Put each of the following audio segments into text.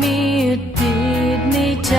มีอดีตในใจ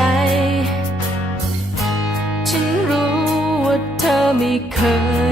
ฉันรู้ว่าเธอไม่เค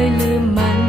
ยลืมมัน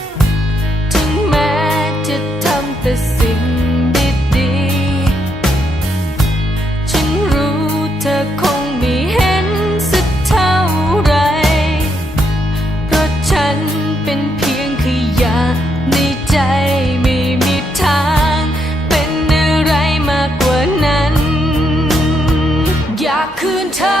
คืนเธอ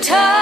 time.